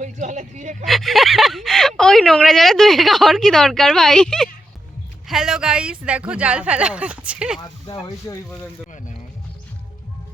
ওই জলে ধুয়ে ওই নোংরা জলে ধুয়ে খাওয়ার কি দরকার ভাই? হ্যালো গাইস দেখো জাল ফেলা হচ্ছে। আড্ডা হয়েছে ওই পর্যন্ত। মানে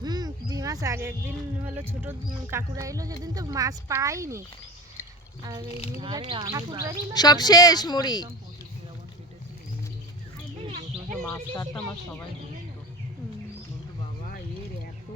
হুম দুই মাস আগে একদিন হলো ছোট কাকুরা এলো যেদিন তো মাছ পাইনি। আর। সব শেষ মুড়ি। মাছ কাটতাম আর সবাই বাবা এর এত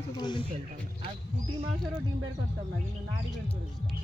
মাছও কোনোদিন ফেলতাম না আর পুঁটি মাছেরও ডিম বের করতাম না কিন্তু নাড়ি বের করে দিতাম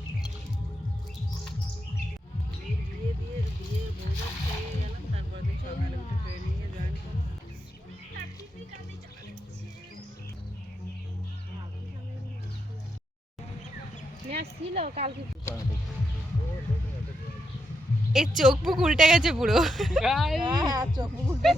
এর চোখ মুখ উল্টে গেছে পুরো। হ্যাঁ চোখ উল্টে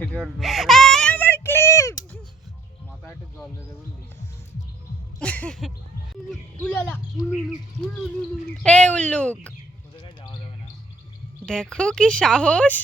এই আমার ক্লিপ মাথায় একটু জল দেবে এ উল্লুক দেখো কি সাহস।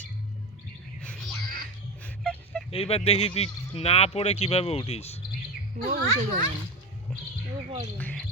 এইবার দেখি তুই না পড়ে কীভাবে উঠিস।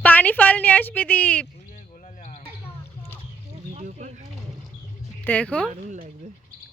পানি ফল নিয়ে আসবি দীপ। দেখো।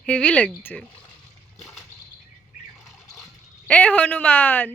হেভি লাগছে। এ হনুমান।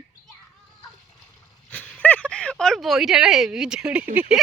বইটারা হেভি চুরি দিয়ে।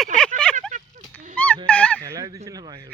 খেলায় দিয়েছিলাম আগে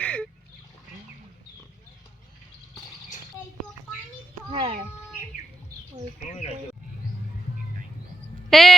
হ্যাঁ।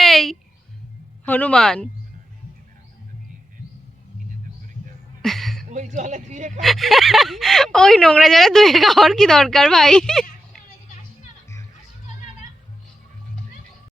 এই হনুমান। ওই ওই নোংরা জলে ধুয়ে খাওয়ার কি দরকার ভাই?